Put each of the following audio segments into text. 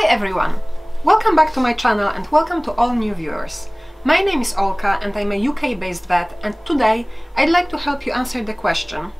Hi everyone! Welcome back to my channel and welcome to all new viewers. My name is Olka and I'm a UK-based vet and today I'd like to help you answer the question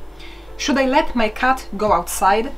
Should I let my cat go outside?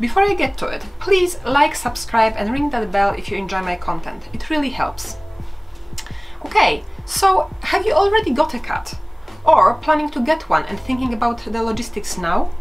Before I get to it, please like, subscribe and ring that bell if you enjoy my content. It really helps. Okay, so have you already got a cat? Or planning to get one and thinking about the logistics now?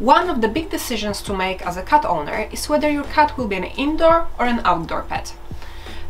One of the big decisions to make as a cat owner is whether your cat will be an indoor or an outdoor pet.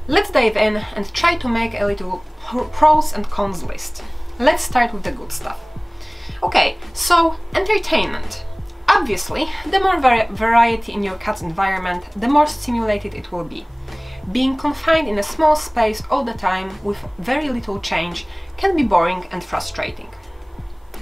Let's dive in and try to make a little pros and cons list. Let's start with the good stuff. Okay, so entertainment. Obviously, the more variety in your cat's environment, the more stimulated it will be. Being confined in a small space all the time with very little change can be boring and frustrating.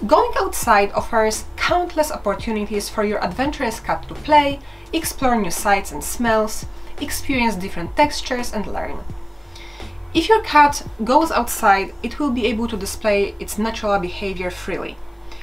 Going outside offers countless opportunities for your adventurous cat to play, explore new sights and smells, experience different textures and learn. If your cat goes outside, it will be able to display its natural behavior freely.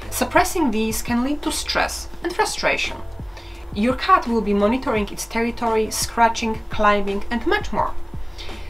Suppressing these can lead to stress and frustration. Your cat will be monitoring its territory, scratching, climbing and much more.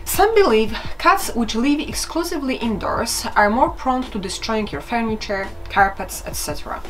Some believe cats which live exclusively indoors are more prone to destroying your furniture, carpets, etc.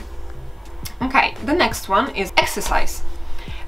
Okay, the next one is exercise.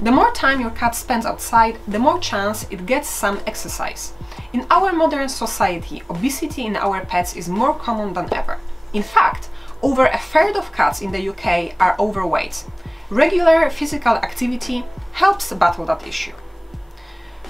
The more time your cat spends outside, the more chance it gets some exercise. In our modern society, obesity in our pets is more common than ever. In fact, over a third of cats in the UK are overweight. Regular physical activity helps battle that issue.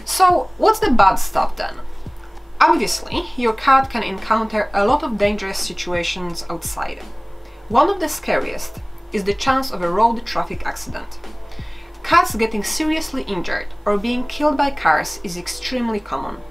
So, what's the bad stuff then? Obviously, your cat can encounter a lot of dangerous situations outside. One of the scariest is the chance of a road traffic accident. Cats getting seriously injured or being killed by cars is extremely common.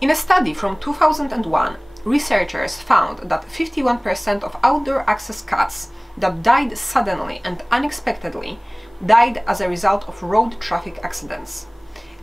In a study from 2001, researchers found that 51% of outdoor access cats that died suddenly and unexpectedly died as a result of road traffic accidents.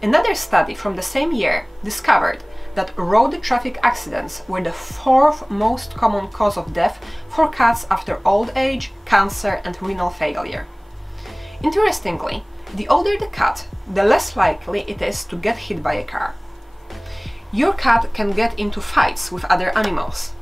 Another study from the same year discovered that road traffic accidents were the fourth most common cause of death for cats after old age, cancer and renal failure. Interestingly, the older the cat, the less likely it is to get hit by a car. Your cat can get into fights with other animals,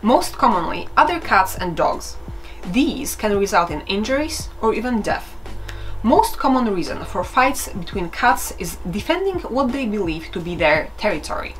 most commonly other cats and dogs. These can result in injuries or even death. Most common reason for fights between cats is defending what they believe to be their territory.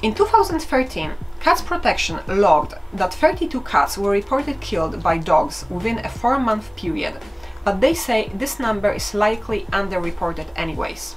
In 2013, Cats Protection logged that 32 cats were reported killed by dogs within a 4-month period, but they say this number is likely underreported anyways.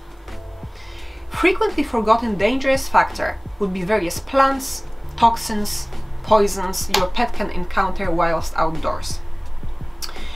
Frequently forgotten dangerous factor would be various plants, toxins, poisons your pet can encounter whilst outdoors.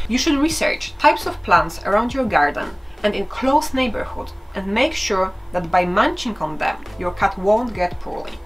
You should research types of plants around your garden and in close neighborhood and make sure that by munching on them your cat won't get poorly.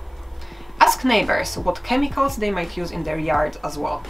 Ask neighbors what chemicals they might use in their yard as well.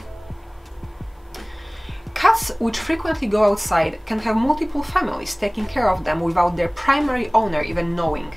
Cats which frequently go outside can have multiple families taking care of them without their primary owner even knowing.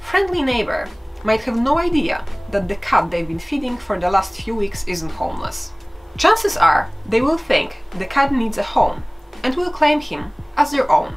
Friendly neighbor might have no idea that the cat they've been feeding for the last few weeks isn't homeless. Chances are they will think the cat needs a home and will claim him as their own.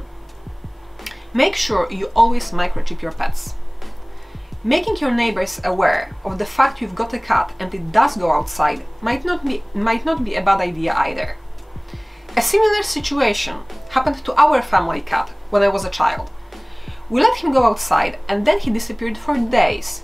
Make sure you always microchip your pets. Making your neighbors aware of the fact you've got a cat and it does go outside might not be, might not be a bad idea either. A similar situation happened to our family cat when I was a child. We let him go outside and then he disappeared for days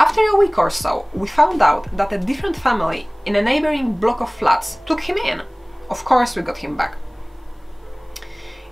after a week or so, we found out that a different family in a neighboring block of flats took him in. Of course, we got him back.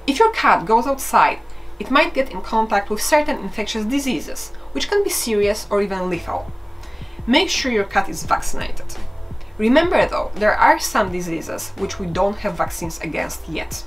If your cat goes outside, it might get in contact with certain infectious diseases, which can be serious or even lethal. Make sure your cat is vaccinated. Remember though, there are some diseases which we don't have vaccines against yet.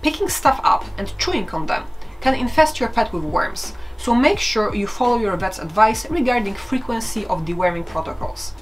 Picking stuff up and chewing on them can infest your pet with worms, so make sure you follow your vet's advice regarding frequency of deworming protocols.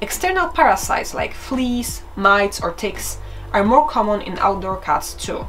External parasites like fleas, mites or ticks are more common in outdoor cats too.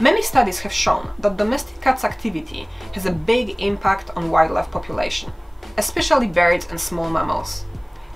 Many studies have shown that domestic cats' activity has a big impact on wildlife population, especially birds and small mammals.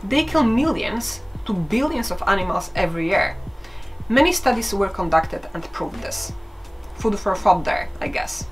They kill millions to billions of animals every year. Many studies were conducted and proved this. Food for thought there, I guess.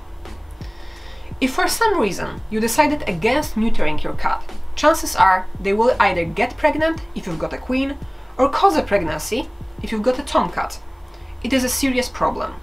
If for some reason you decided against neutering your cat, chances are they will either get pregnant if you've got a queen, or cause a pregnancy if you've got a tomcat. It is a serious problem.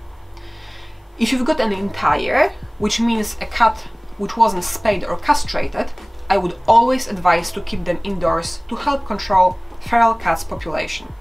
If you've got an entire, which means a cat which wasn't spayed or castrated, I would always advise to keep them indoors to help control feral cats population.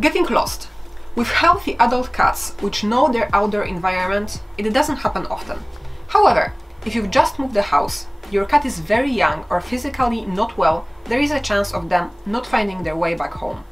Getting lost. With healthy adult cats which know their outdoor environment, it doesn't happen often. However, if you've just moved the house, your cat is very young or physically not well, there is a chance of them not finding their way back home.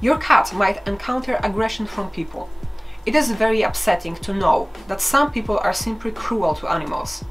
Your cat might encounter aggression from people. It is very upsetting to know that some people are simply cruel to animals.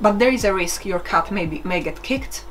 But there is a risk your cat may, be, may get kicked,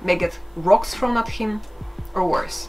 may get rocks thrown at him, or worse.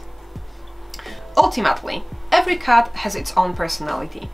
Ultimately, every cat has its own personality.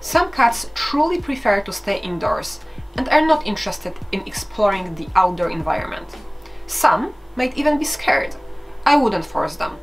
Some cats truly prefer to stay indoors and are not interested in exploring the outdoor environment. Some might even be scared. I wouldn't force them.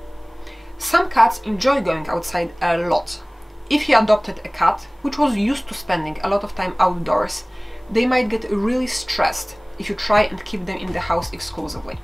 Some cats enjoy going outside a lot. If you adopted a cat which was used to spending a lot of time outdoors, they might get really stressed if you try and keep them in the house exclusively.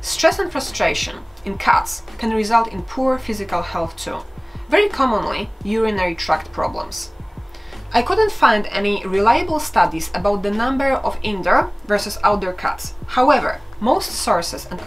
Stress and frustration in cats can result in poor physical health too, very commonly urinary tract problems. I couldn't find any reliable studies about the number of indoor versus outdoor cats. However, most sources and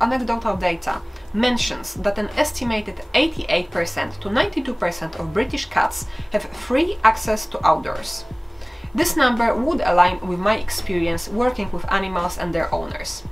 anecdotal data mentions that an estimated 88% to 92% of British cats have free access to outdoors. This number would align with my experience working with animals and their owners.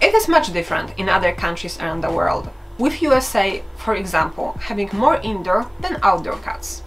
It is much different in other countries around the world, with USA, for example, having more indoor than outdoor cats.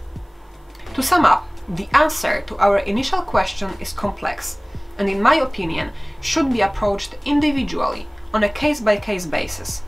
To sum up, the answer to our initial question is complex and in my opinion should be approached individually on a case-by-case -case basis.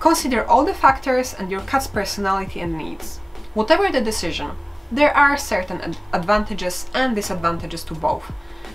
Consider all the factors and your cat's personality and needs. Whatever the decision, there are certain ad advantages and disadvantages to both.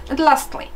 And lastly,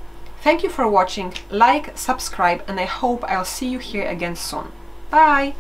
thank you for watching, like, subscribe and I hope I'll see you here again soon. Bye!